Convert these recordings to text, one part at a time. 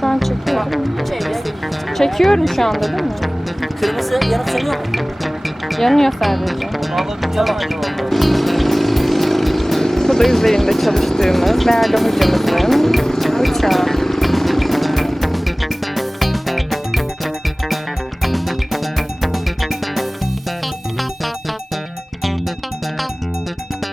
Şu an çekiyor. Çekiyorum şu anda değil mi? Kırmızı yanıp sönüyor mu? Yanıyor sadece. Bu da üzerinde çalıştığımız Merda hocamızın bıçağı.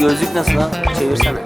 Gözlük nasıl lan? Çevirsene.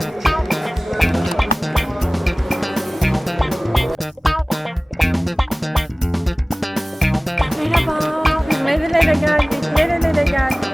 Merhaba. Nerelere geldik? Nerelere geldik?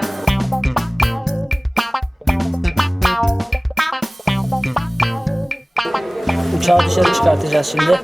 Uçağı dışarı çıkartacağız şimdi.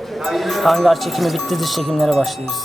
Hangar çekimi bitti, dış çekimlere başlıyoruz.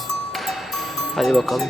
Hadi bakalım.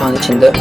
Uçağın içinde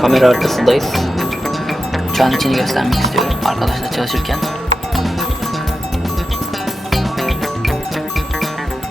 kamera arkasındayız. Uçağın içini göstermek istiyorum arkadaşlar çalışırken.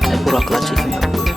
Ve Burak'la çekim yapıyor.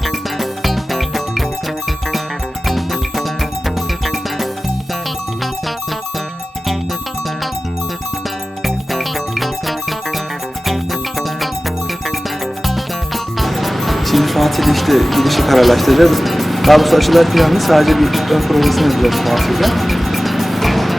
Şimdi Fatih'te işte gidişi kararlaştıracağız. Daha doğrusu aşılar planlı sadece bir ön provasını yapacağız Fatih'te.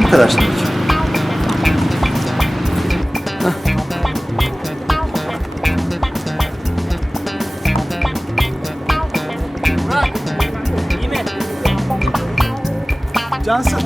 Bu kadar şimdilik. Mi? Cansın.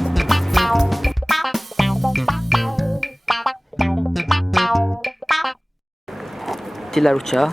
Diler uçağı.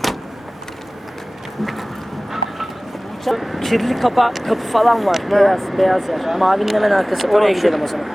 Kirli kapa, kapı falan var. Beyaz, beyaz yer. Mavinin hemen arkası. Oraya gidelim o zaman.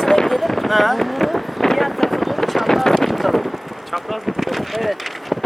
Sıra gidelim. Ha. Diğer tarafa doğru çapraz bir tutalım. Çapraz Evet.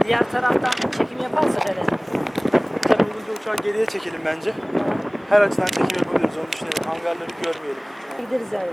Diğer taraftan çekim yaparsa denedim. Tabii olunca uçağı geriye çekelim bence. Her açıdan çekim yapabiliriz onu düşünelim. Hangarları görmeyelim. Gideriz yani.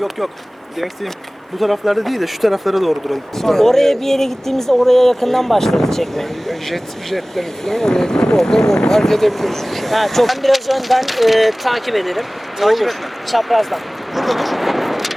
Yok yok. Demek istediğim bu taraflarda değil de şu taraflara doğru duralım. Sonra Oraya bir yere gittiğimizde oraya yakından başlarız çekmeye. jet jetlerin falan oraya gidip oradan or- hareket edebiliyoruz uçağı. Ha, çok. Ben biraz önden e, takip ederim. Takip etme. Çaprazdan. burada dur.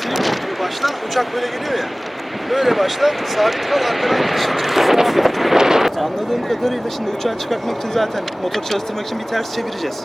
Gibi başla. Uçak böyle geliyor ya. Böyle başla. Sabit kal arkadan gidişin çekilsin. Anladığım kadarıyla şimdi uçağı çıkartmak için zaten motor çalıştırmak için bir ters çevireceğiz.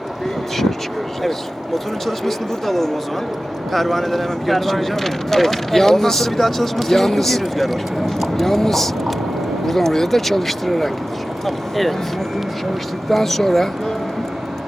Dışarı çıkıyoruz. Evet. Motorun çalışmasını burada alalım o zaman. Pervaneden hemen bir görüntü Pervane. çekeceğim. Tamam. Evet. Ondan Yalnız- sonra bir daha çalışmasına yok yalnız- bir rüzgar var. Yalnız buradan oraya da çalıştırarak gideceğim. Evet. Bunu çalıştıktan sonra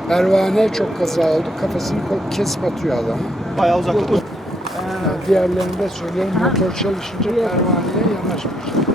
pervane çok kaza oldu. Kafasını ko- kesip atıyor adamı. Bayağı uzakta. Yani diğerlerini de söylüyorum. Motor çalışınca pervaneye yanaşmayacak.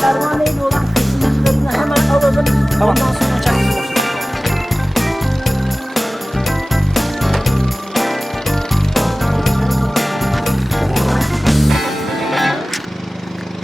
Pervaneyle olan kısımlarını hemen alalım. Ondan sonra gidiyor.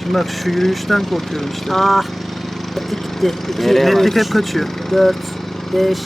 Şimdi bak şu yürüyüşten korkuyorum işte. Ah. Gitti gitti. 2, Nereye Netlik hep kaçıyor. 4, 5,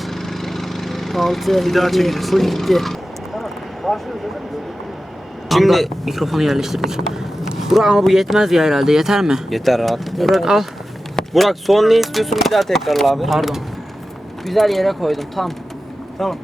6, Bir daha 7, çekeceğiz. full gitti. Şimdi mikrofonu yerleştirdik. Burak ama bu yetmez ya herhalde. Yeter mi? Yeter rahat. Burak al. Burak son ne istiyorsun bir daha tekrarla abi. Pardon. Güzel yere koydum. Tam. Tamam.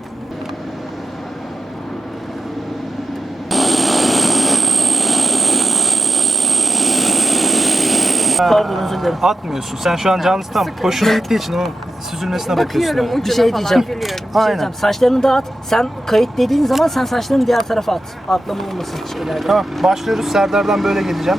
Pardon özür dilerim. Atmıyorsun. Sen şu an canlısı tam hoşuna gittiği için onun süzülmesine bakıyorsun. Bakıyorum ucuna şey falan diyeceğim. gülüyorum. Bir şey Aynen. diyeceğim. Saçlarını dağıt. Sen kayıt dediğin zaman sen saçlarını diğer tarafa at. Atlama olmasın şeylerde. Tamam. Başlıyoruz. Serdar'dan böyle geleceğim.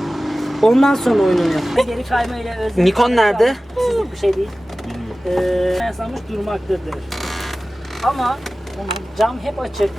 Ondan sonra oynanıyor. Geri kaymayla özlem. Nikon nerede? Sizlik bir şey değil. Ee, yasamış durmaktadır. Ama cam hep açık.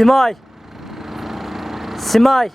Simay. Simay.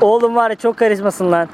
Oğlum var ya çok karizmasın lan.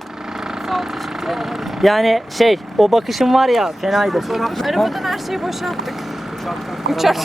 Yani şey o bakışın var ya fenaydı. Arabadan her şeyi boşalttık. Uçak.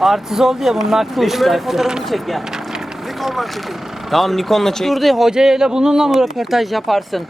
Artist oldu ya bunun aklı uçtu. fotoğrafını çek ya. Nikon var çekin. Tamam Nikon'la çek. Dur de hocayla bununla mı röportaj yaparsın?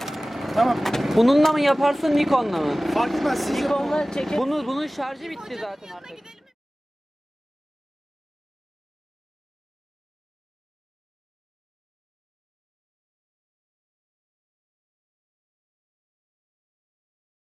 Tamam. Bununla mı yaparsın Nikon'la mı? Fark etmez. Nikon'la çekin. Bunu, bunun şarjı bitti zaten artık.